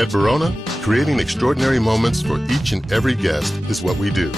At Barona, creating extraordinary moments for each and every guest is what we do.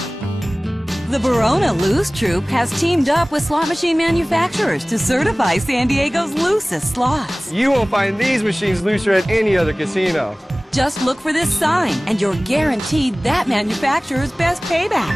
The Barona Loose Troop has teamed up with slot machine manufacturers to certify San Diego's loosest slots. You won't find these machines looser at any other casino. Just look for this sign, and you're guaranteed that manufacturer's best payback.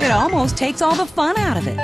It almost takes all the fun out of it.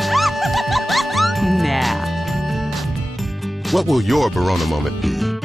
nah. What will your Barona moment be?